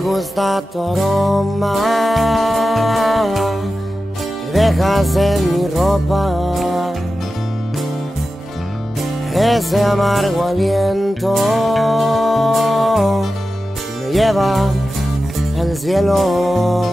gusta tu aroma que dejas en mi ropa. Ese amargo aliento me lleva al cielo.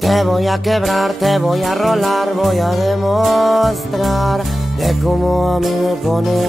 Te voy a quebrar, te voy a rolar, voy a demostrar de cómo a mí me pone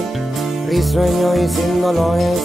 risueño y sin dolores.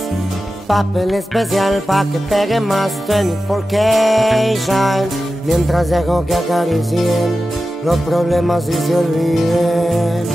Papel especial pa' que pegue más 24K shine. Mientras dejo que acaricien los problemas y se olviden.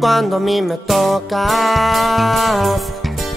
Cuando a mí me tocas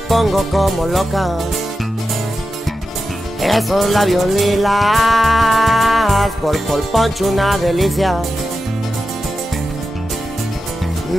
Pongo como loca. Esos labios lilas Por Pol Poncho una delicia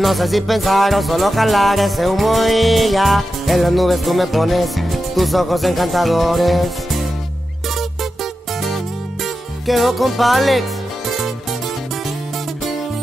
no sé si pensar o solo jalar ese humo y ya En las nubes tú me pones tus ojos encantadores Quedó con Alex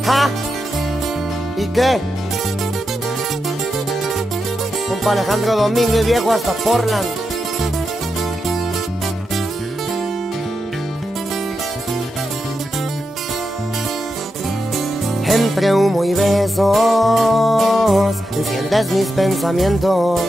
¿Ja? ¿Y qué? Compa Alejandro Domínguez viejo hasta Portland Entre humo y besos enciendes mis pensamientos.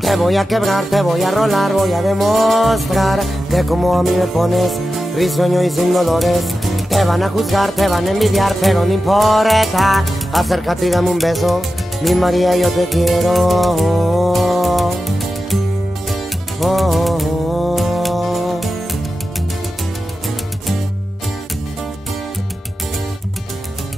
Te voy a quebrar, te voy a rolar, voy a demostrar que como a mí me pones risueño y sin dolores. Te van a juzgar, te van a envidiar, pero no importa. Acércate y dame un beso, mi María, yo te quiero.